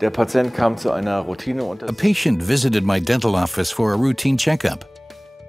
Der Patient kam zu einer A patient visited my dental office for a routine checkup.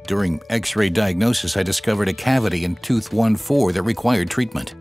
During x ray diagnosis, I discovered a cavity in tooth 1-4 that required treatment.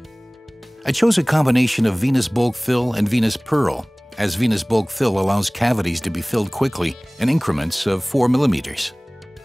I chose a combination of Venus bulk fill and Venus pearl, as Venus bulk fill allows cavities to be filled quickly in increments of 4 millimeters.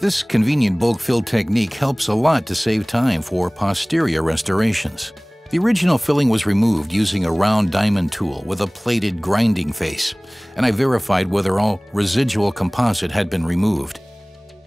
This convenient bulk fill technique helps a lot to save time for posterior restorations. The original filling was removed using a round diamond tool with a plated grinding face, and I verified whether all residual composite had been removed.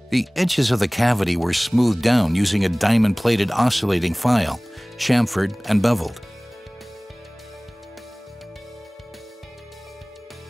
The edges of the cavity were smoothed down using a diamond-plated oscillating file, chamfered and beveled.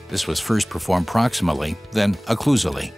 This was first performed proximally, then occlusally.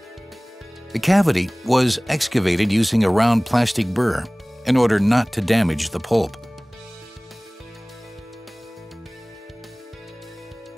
The cavity was excavated using a round plastic burr in order not to damage the pulp.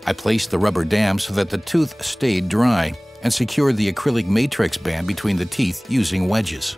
I placed the rubber dam so that the tooth stayed dry and secured the acrylic matrix band between the teeth using wedges.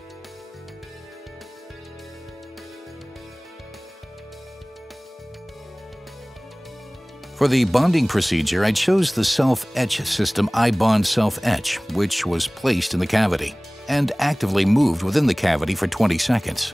For the bonding procedure, I chose the self-etch system iBond Self-Etch, which was placed in the cavity and actively moved within the cavity for 20 seconds.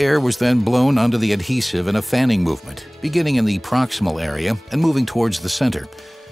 Air was then blown onto the adhesive in a fanning movement, beginning in the proximal area and moving towards the center,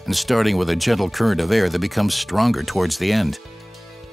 and starting with a gentle current of air that becomes stronger towards the end.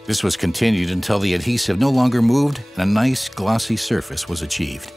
This was continued until the adhesive no longer moved and a nice glossy surface was achieved.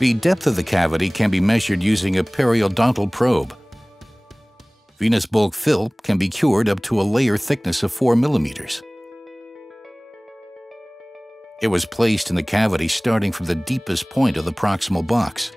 The depth of the cavity can be measured using a periodontal probe. Venus bulk fill can be cured up to a layer thickness of 4 millimeters. It was placed in the cavity starting from the deepest point of the proximal box.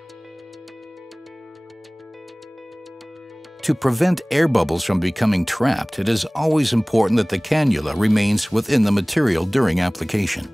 To prevent air bubbles from becoming trapped, it is always important that the cannula remains within the material during application.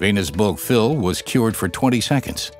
Venus bulk fill was cured for 20 seconds.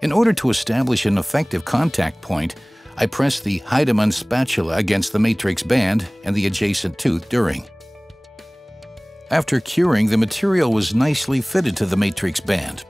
In order to establish an effective contact point, I pressed the Heidemann spatula against the matrix band and the adjacent tooth during. After curing, the material was nicely fitted to the matrix band.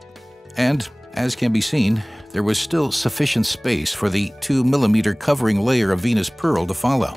And, as can be seen, there was still sufficient space for the 2 mm covering layer of Venus pearl to follow.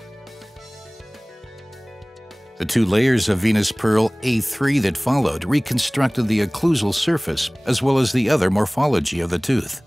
The two layers of Venus pearl A3 that followed reconstructed the occlusal surface as well as the other morphology of the tooth.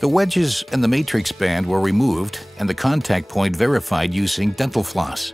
The wedges and the matrix band were removed and the contact point verified using dental floss.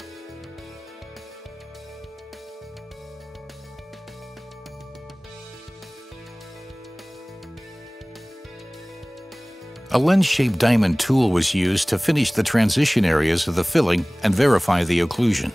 A lens-shaped diamond tool was used to finish the transition areas of the filling and verify the occlusion.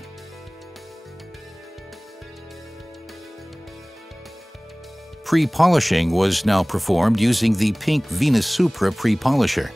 Pre-polishing was now performed using the pink Venus Supra pre-polisher,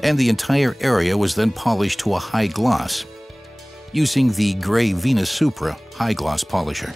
and the entire area was then polished to a high gloss using the gray Venus Supra high gloss polisher.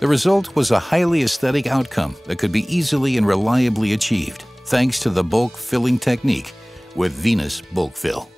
The result was a highly aesthetic outcome that could be easily and reliably achieved thanks to the bulk filling technique with Venus Bulk Fill.